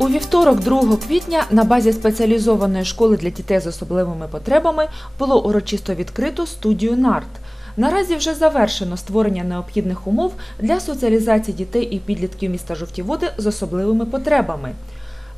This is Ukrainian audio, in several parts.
У вівторок, 2 квітня, на базі спеціалізованої школи для дітей з особливими потребами було урочисто відкрито студію НАРТ. Наразі вже завершено створення необхідних умов для соціалізації дітей і підлітків міста Жовті Води з особливими потребами.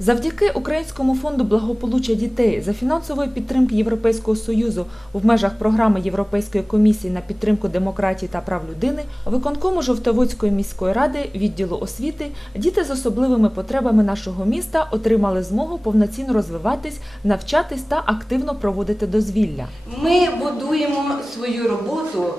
Завдяки Українському фонду благополуччя дітей за фінансової підтримки Європейського союзу в межах програми Європейської комісії на підтримку демократії та прав людини, виконкому Жовтоводської міської ради відділу освіти діти з особливими потребами нашого міста отримали змогу повноцінно розвиватись, навчатись та активно проводити дозвілля. Ми будуємо свою роботу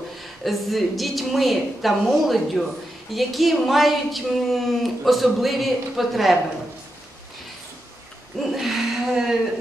з дітьми та молоддю, які мають особливі потреби. Е,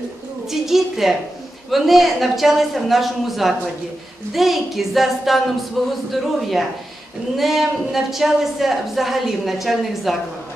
Ці діти вони навчалися в нашому закладі. Деякі за станом свого здоров'я не навчалися взагалі в навчальних закладах.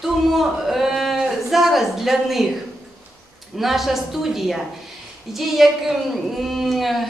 Тому е, зараз для них наша студія є як м,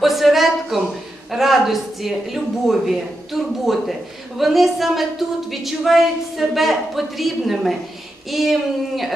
осередком радості, любові, турботи. Вони саме тут відчувають себе потрібними і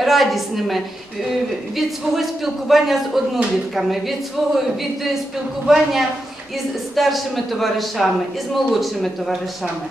радісними е, від свого спілкування з однолітками, від свого від спілкування із старшими товаришами, із молодшими товаришами.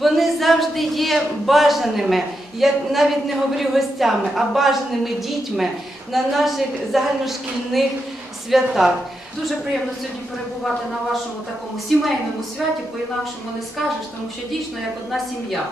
Вони завжди є бажаними, я навіть не говорю гостями, а бажаними дітьми на наших загальношкільних святах. Дуже приємно сьогодні перебувати на вашому такому сімейному святі, по-інакшому не скажеш, тому що дійсно як одна сім'я.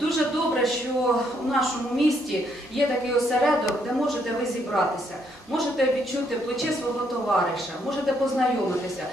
Дуже добре, що у нашому місті є такий осередок, де можете ви зібратися, можете відчути плече свого товариша, можете познайомитися.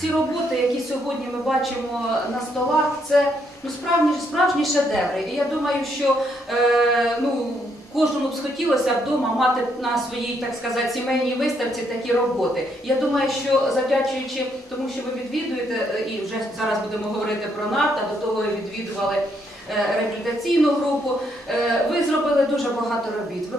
Ці роботи, які сьогодні ми бачимо на столах, це ну, справжні, справжні шедеври. І я думаю, що е, ну, Кожному б схотілося вдома мати на своїй, так сказати, сімейній виставці такі роботи. Я думаю, що завдячуючи тому, що ви відвідуєте, е, і вже зараз будемо говорити про НАТО, до того відвідували реабілітаційну групу. е, Ви зробили дуже багато робіт. Ви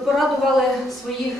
порадували своїх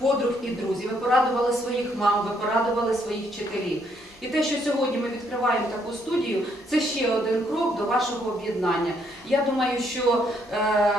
подруг і друзів, ви порадували своїх мам, ви порадували своїх вчителів. І те, що сьогодні ми відкриваємо таку студію, це ще один крок до вашого об'єднання. Я думаю, що е,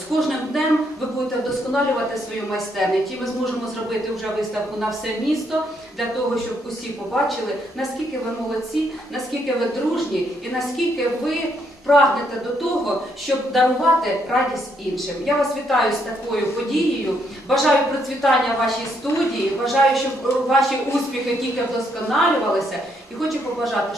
з кожним днем ви будете вдосконалювати свою майстерність, і ми зможемо зробити вже виставку на все місто для того, щоб усі побачили, наскільки ви молодці, наскільки ви дружні і наскільки ви прагнете до того, щоб дарувати радість іншим. Я вас вітаю з такою подією. Бажаю процвітання вашій студії. Бажаю, щоб ваші успіхи тільки вдосконалювалися. І хочу побажати,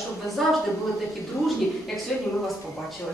щоб ви завжди були такі дружні, як сьогодні ми вас побачили.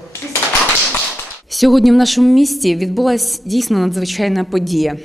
Сьогодні в нашому місті відбулася дійсно надзвичайна подія.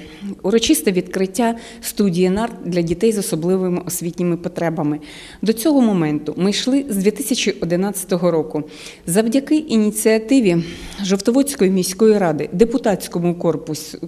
Урочисте відкриття студії НАРТ для дітей з особливими освітніми потребами. До цього моменту ми йшли з 2011 року. Завдяки ініціативі Жовтоводської міської ради, депутатському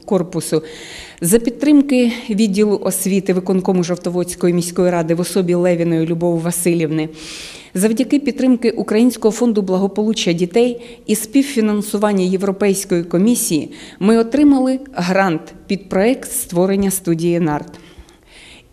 корпусу, за підтримки відділу освіти виконкому Жовтоводської міської ради в особі Левіної Любови Васильівни. Завдяки підтримки Українського фонду благополуччя дітей і співфінансування Європейської комісії ми отримали грант під проект створення студії НАРТ.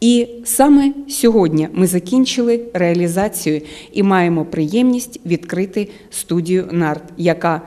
І саме сьогодні ми закінчили реалізацію і маємо приємність відкрити студію НАРТ, яка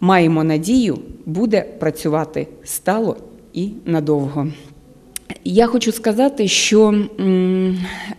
маємо надію буде працювати стало і надовго. Я хочу сказати, що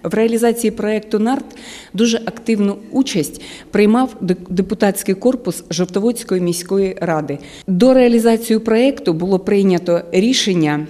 в реалізації проєкту НАРТ дуже активну участь приймав депутатський корпус Жовтоводської міської ради. До реалізації проєкту було прийнято рішення.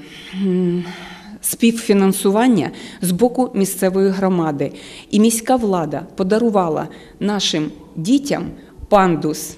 Співфінансування з боку місцевої громади, і міська влада подарувала нашим дітям пандус.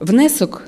Внесок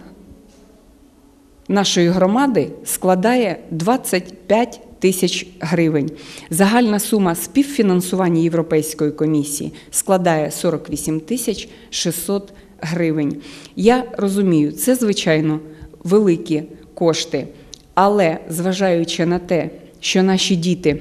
нашої громади складає 25 тисяч гривень. Загальна сума співфінансування Європейської комісії складає 48 тисяч 600 гривень. Я розумію, це звичайно великі кошти, але зважаючи на те, що наші діти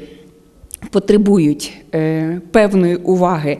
потребують е, певної уваги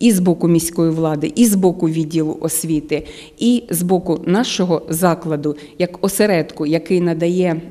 і з боку міської влади, і з боку відділу освіти, і з боку нашого закладу, як осередку, який надає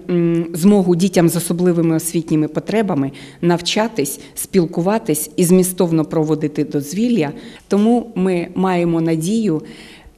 змогу дітям з особливими освітніми потребами навчатись, спілкуватись і змістовно проводити дозвілля. Тому ми маємо надію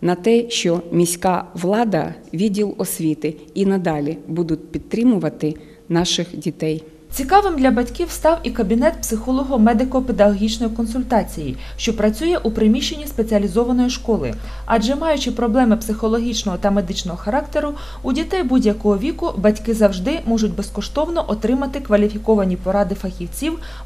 на те, що міська влада, відділ освіти і надалі будуть підтримувати наших дітей. Цікавим для батьків став і кабінет психолого-медико-педагогічної консультації, що працює у приміщенні спеціалізованої школи. Адже маючи проблеми психологічного та медичного характеру, у дітей будь-якого віку батьки завжди можуть безкоштовно отримати кваліфіковані поради фахівців,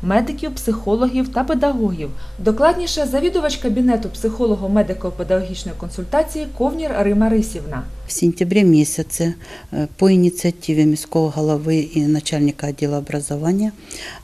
медиків, психологів та педагогів. Докладніше завідувач кабінету психолого-медико-педагогічної консультації Ковнір Рима Рисівна. В сентябре месяце э, по инициативе міського голови и начальника отдела образования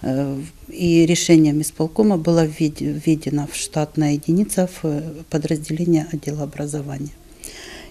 э, и решением исполкома была введ- введена в штатная единица в э, подразделение отдела образования.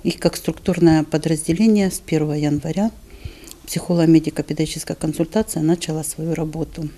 И как структурное подразделение с 1 января психолого-медико-педагогическая консультация начала свою работу.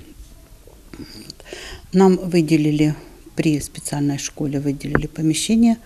Нам выделили при специальной школе выделили помещения,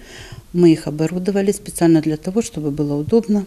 мы их оборудовали специально для того, чтобы было удобно,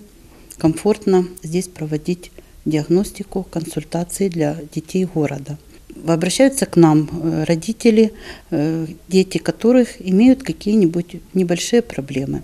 комфортно здесь проводить диагностику, консультации для детей города. Обращаются к нам э, родители, э, дети которых имеют какие-нибудь небольшие проблемы.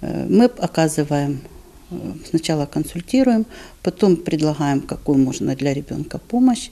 Э, Мы оказываем э, сначала консультируем, потом предлагаем, какую можно для ребенка помощь.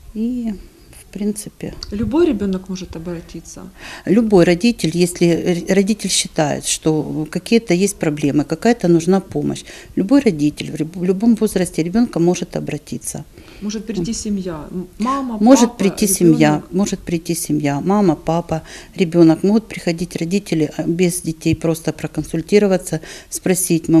И, в принципе, Любой ребенок может обратиться. Любой родитель, если родитель считает, что какие-то есть проблемы, какая-то нужна помощь, любой родитель в любом возрасте ребенка может обратиться. Может прийти семья, мама, Может папа, прийти ребенок. семья, может прийти семья, мама, папа, ребенок, могут приходить родители а, без детей, просто проконсультироваться, спросить, мы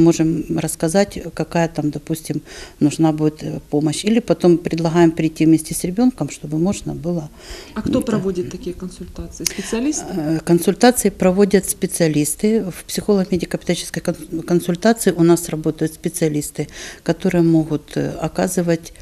можем рассказать, какая там, допустим, нужна будет э, помощь. Или потом предлагаем прийти вместе с ребенком, чтобы можно было А кто Да. проводит такие консультации? Специалист? Э, Консультации проводят специалисты. В психолого-медико-педагогической кон- консультации у нас работают специалисты, которые могут э, оказывать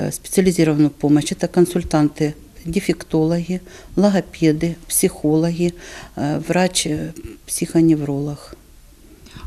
э, специализированную помощь. Это консультанты дефектологи, логопеды, психологи, э, врач-психоневролог.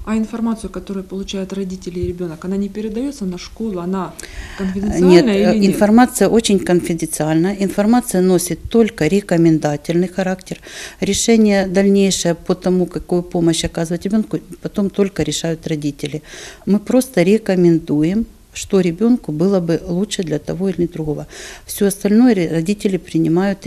А информацию, которую получают родители и ребенок, она не передается на школу, она конфиденциальная Нет, или э, нет? информация очень конфиденциальна. Информация носит только рекомендательный характер. Решение дальнейшее по тому, какую помощь оказывать ребенку, потом только решают родители. Мы просто рекомендуем что ребенку было бы лучше для того или другого. Все остальное родители принимают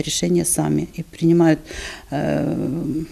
решения сами и принимают э,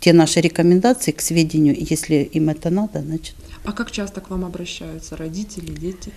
те наши рекомендации к сведению, если им это надо, значит. А как часто к вам обращаются родители, дети?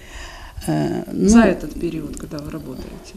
э, ну, За этот период, когда вы работаете?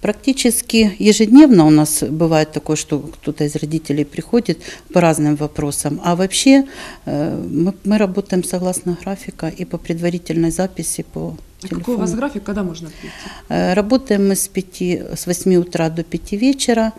Практически ежедневно у нас бывает такое, что кто-то из родителей приходит по разным вопросам. А вообще э, мы, мы работаем согласно графика и по предварительной записи по А телефону. какой у вас график, когда можно прийти? Э, Работаем мы с, 5, с 8 утра до 5 вечера.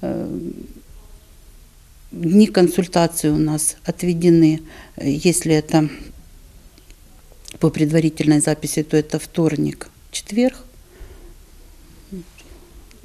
Э, Дни консультации у нас отведены, если это по предварительной записи, то это вторник, четверг.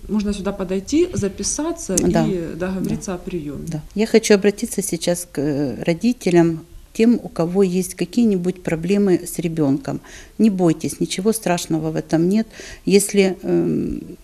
Можно сюда подойти, записаться Да. и договориться о приеме. Да. Я хочу обратиться сейчас к э, родителям, тем, у кого есть какие-нибудь проблемы с ребенком. Не бойтесь, ничего страшного в этом нет. Если эм,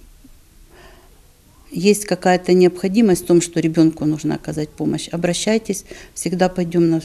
есть какая-то необходимость в том, что ребенку нужно оказать помощь, обращайтесь, всегда пойдем, на,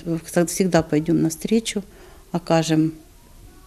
всегда пойдем навстречу, окажем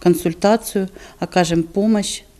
консультацию, окажем помощь, э,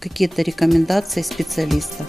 какие-то рекомендации специалистов.